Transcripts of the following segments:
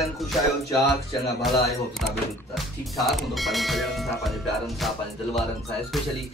आहिनि ख़ुशि आहियो चाक चङा भला बिल्कुलु ठीकु ठाक हूंदो पंहिंजे सॼणनि सां पंहिंजे प्यारनि सां पंहिंजे दिलि वारनि सां स्पेशली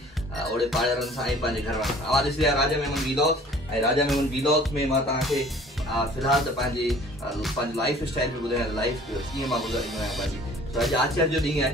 ओड़े पाड़ेरनि सां ऐं पंहिंजे घर वारनि सां आवाज़ ॾिसी राजा मेमन वीलॉग्स ऐं राजा मेमन वीलॉग्स में माँ तव्हांखे फ़िलहालु त पंहिंजी पंहिंजी लाइफ स्टाइल बि ॿुधायां लाइफ कीअं माँ गुज़ारींदो आहियाँ पंहिंजी त अॼु आचार्य जो ॾींहुं आहे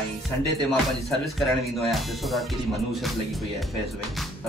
ऐं संडे ते माँ पंहिंजी सर्विस कराइणु वेंदो आहियाँ ॾिसो था केॾी मनूसियत लॻी पई आहे फेस में। त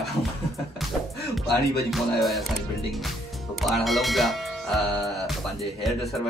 पाणी भॼी कोन आयो आहे असांजी बिल्डिंग में। त पाण हलूं पिया पंहिंजे हेयर ड्रेसर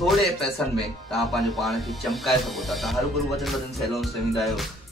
थोरे पैसनि में तव्हां पंहिंजो पाण खे चमकाए सघो था। हर गुरू वधनि वधनि सैलोन्स ते वेंदा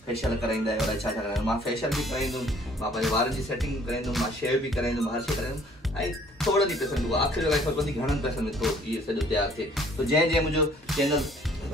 फेशियल कराईंदा आहियो, अलाए छा छा कराईंदा माँ फेशियल बि कराईंदुमि, माँ पंहिंजे सेटिंग कराईंदुमि शेव बि कराईंदुमि, हर शइ कराईंदुमि। ऐं थोरनि आख़िर लाइ ख़बर में थो इहो सॼो तयारु थिए। त जंहिं जंहिं मुंहिंजो चैनल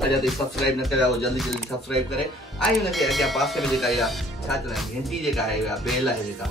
अञा ताईं सब्सक्राइब न कयो आहे जल्दी जल्दी सब्सक्राइब करे। ऐं हुनखे अॻियाँ पासे में जेका इहा छा चवंदा आहिनि घंटी जेका आहे बेल आहे जेका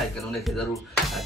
आइकन हुनखे ज़रूरु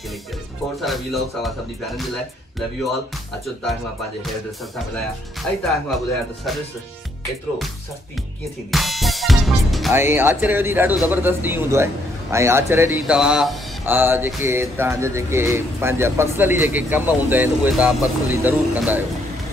क्लिक करे। थोरा सारा वीलॉग्स आहे सभिनी प्यारनि जे लाइ लव यू ऑल अचो पंहिंजे हेयर ड्रेसर सां मिलायां। ऐं तव्हांखे माँ सर्विस एतिरो सस्ती कीअं थींदी आहे ज़बरदस्त ॾींहुं हूंदो आहे ऐं तव्हां पंहिंजा पर्सनली कम हूंदा आहिनि तव्हां पर्सनली ज़रूरु आहियो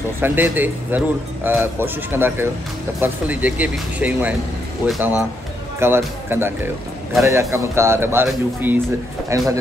सो संडे ते ज़रूरु कोशिशि कंदा त पर्सनली जेके बि शयूं आहिनि तव्हां कवर कंदा कयो। घर जा कमकार, ॿारनि जूं फ़ीस ऐं सां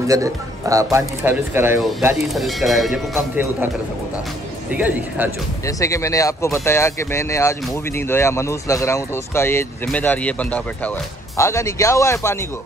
पंहिंजी सर्विस करायो जी सर्विस करायो, जेको कमु थिए उहो तव्हां करे था। ठीक है जी? अचो जैसे कि मैंने आपको बताया कि मैंने आज मुँह भी नहीं धोया, मनूस लग रहा हूँ तो उसका ये जिम्मेदार ये बंदा बैठा हुआ है। हाँ गानी क्या हुआ है पानी को?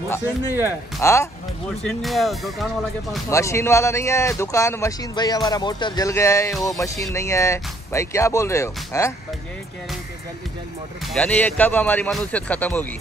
मशीन नहीं है। हाँ? मशीन नहीं है दुकान वाला के पास मशीन वाला नहीं है दुकान मशीन भाई हमारा मोटर जल गया है वो मशीन नहीं है। भाई क्या बोल रहे हो हैं? यही कह रहे हैं कि जल्दी जल्द मोटर यानी ये कब हमारी मनुष्यत खत्म होगी?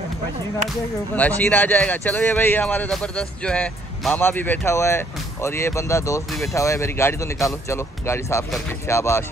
मशीन आ जाएगी मशीन आ जाएगा। चलो ये भाई हमारे ज़बरदस्त जो है मामा भी बैठा हुआ है और ये बंदा दोस्त भी बैठा हुआ है। मेरी गाड़ी तो निकालो चलो गाड़ी साफ़ करके शाबाश।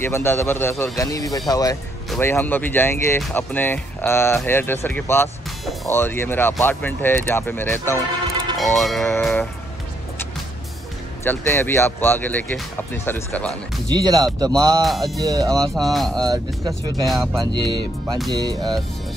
ये बंदा ज़बरदस्त और गनी भी बैठा हुआ है। तो भाई हम अभी जाएँगे अपने हेयर ड्रेसर के पास। और ये मेरा अपार्टमेंट है, जहाँ पे मैं रहता हूँ। और चलते हैं अभी आपको आगे लेके अपनी सर्विस करवाने। जी जनाब तो माँ अज अव्हां सां डिस्कस पियो कयां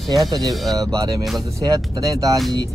सिहत जे बारे में। बल्कि सिहत तॾहिं तव्हांजी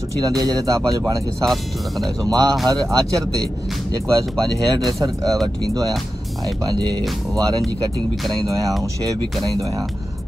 सुठी रहंदी आहे जॾहिं तव्हां पंहिंजो पाण खे साफ़ु सुथिरो सो माँ हर आचर ते जेको आहे सो हेयर ड्रेसर वटि पंहिंजे वारनि जी कटिंग बि कराईंदो आहियाँ शेव कराईंदो आहियाँ।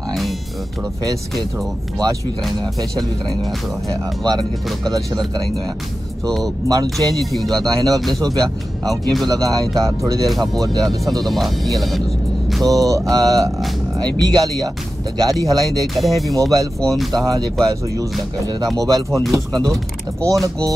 ऐं थोरो फेस खे थोरो वॉश बि कराईंदो आहियाँ फेशियल बि कराईंदो आहियाँ थोरो वारनि खे थोरो कलर शलर कराईंदो आहियाँ सो माण्हू चेंज ई थी वेंदो आहे तव्हां हिन वक़्तु ॾिसो पिया ऐं कीअं पियो लॻा ऐं तव्हां थोरी देरि खां पोइ ॾिसंदो त माँ कीअं लॻंदुसि। सो ऐं ॿी ॻाल्हि इहा, त गाॾी हलाईंदे कॾहिं बि मोबाइल फ़ोन तव्हां जेको आहे सो यूज़ न कयो। जॾहिं तव्हां मोबाइल फ़ोन यूज़ कंदो, त को न को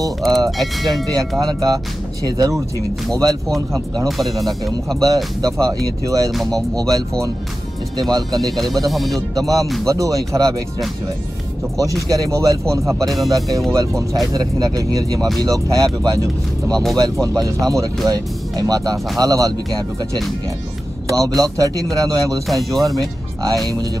एक्सीडेंट या का न का शइ ज़रूरु थी वेंदी। मोबाइल फ़ोन खां घणो परे रहंदा कयो। मूंखां ॿ दफ़ा ईअं थियो आहे, त माँ मोबाइल फ़ोन इस्तेमालु कंदे ॿ दफ़ा मुंहिंजो तमामु वॾो ऐं ख़राबु एक्सीडेंट थियो आहे। सो, कोशिशि करे मोबाइल फ़ोन खां परे रहंदा कयो, मोबाइल फ़ोन साइड ते रखंदा कयो। हींअर जीअं माँ वीलॉग ठाहियाँ पियो पंहिंजो, त मोबाइल फ़ोन पंहिंजो साम्हूं रखियो आहे ऐं सां हाल वाल बि कयां पियो, कचहरी बि कयां पियो। सो, आउं ब्लॉक थर्टीन में रहंदो आहियाँ जोहर में, ऐं मुंहिंजो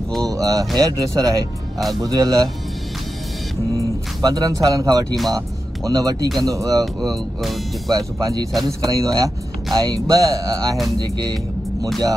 हेयर ड्रेसर आहे गुज़िरियल पंद्रहंनि सालनि खां वठी माँ उन वटि कंदो जेको आहे, सो मुंहिंजा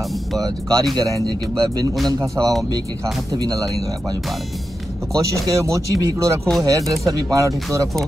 कारीगर आहिनि जेके ॿ उन्हनि खां सवाइ ॿिए कंहिंखां हथ बि न लाराईंदो आहियाँ पंहिंजो पाण खे। त कोशिशि कयो, मोची बि हिकिड़ो रखो हेयर ड्रेसर बि पाण वटि हिकिड़ो रखो,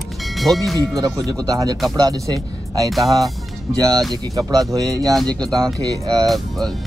धोबी बि हिकिड़ो रखो, जेको तव्हांजा कपिड़ा ॾिसे ऐं तव्हांजा जेके कपिड़ा धोए या जेके तव्हांखे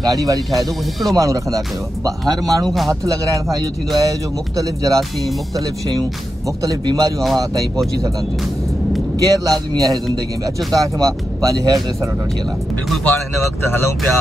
गाड़ी वाड़ी ठाहे थो, उहो हिकिड़ो माण्हू रखंदा कयो। हर माण्हू खां हथु लॻाइण सां इहो थींदो आहे, जो मुख़्तलिफ़ जरासी मुख़्तलिफ़ शयूं, मुख़्तलिफ़ बीमारियूं अव्हां ताईं पहुची सघनि थियूं। केरु लाज़मी आहे ज़िंदगीअ में? अचो तव्हांखे माँ पंहिंजे हेयर ड्रेसर वटि वठी हलां। बिल्कुलु पाण हिन वक़्तु हलूं पिया।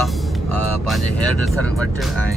पंहिंजे हेयर ड्रेसर वटि ऐं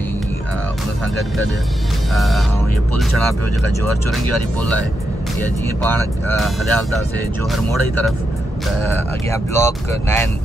हुन सां गॾु गॾु ऐं इहो पुल चढ़ा पियो, जेका जोहर चुरंगी वारी पुल आहे, इहा जीअं पाण हलिया हलंदासीं जोहर मोड़ जी तरफ़, त अॻियाँ ब्लॉक नाइन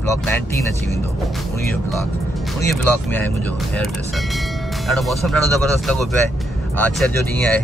ब्लॉक नाइनटीन अची वेंदो, उणिवीह ब्लॉक उणिवीह ब्लॉक में आहे मुंहिंजो हेयर ड्रेसर। ॾाढो मौसम ॾाढो ज़बरदस्तु लॻो पियो आहे आचर जो ॾींहुं आहे,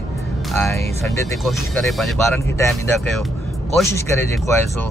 ऐं संडे ते कोशिशि करे पंहिंजे ॿारनि खे टाइम ॾींदा कयो, कोशिशि करे जेको आहे सो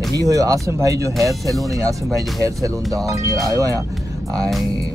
त हीअ हुयो। आसिम भाई जो हेयर सैलून ऐं आसिम भाई जो हेयर सैलून त आउं हींअर आयो आहियाँ।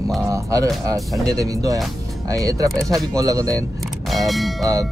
माँ हर संडे ते वेंदो आहियाँ। पैसा बि कोन लॻंदा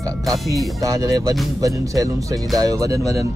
का- काफ़ी तव्हां जॾहिं वॾियुनि वॾियुनि सैलून्स ते वेंदा आहियो, वॾनि वॾनि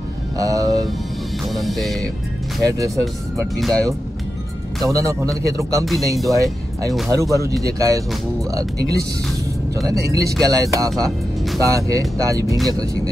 ते हेयर ड्रेसर्स वटि वेंदा आहियो, त हुननि हुननि खे एतिरो हू हरू भरू जी हू इंग्लिश चवंदा आहिनि इंग्लिश ॻाल्हाए तव्हां सां, तव्हांखे तव्हांजी भींग करे छॾींदा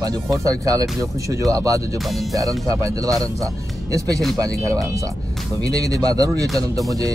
पंहिंजो खोड़ सा ख़्यालु रखिजो, ख़ुशि हुजो, आबाद हो पंहिंजनि प्यारनि सां पंहिंजे दिलि वारनि सां स्पेशली पंहिंजे घर वारनि सां। तो वेंदे माँ ज़रूरु इहो चवंदुमि त मुंहिंजे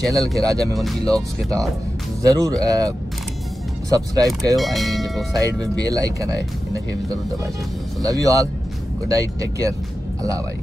चैनल के राजा मेमन व्लॉग्स खे के ज़रूरु ज़रूर सब्सक्राइब जेको साइड में बेल आइकन आहे हिनखे बि ज़रूरु दॿाए छॾिजो। So love you all good night take care Allah भाई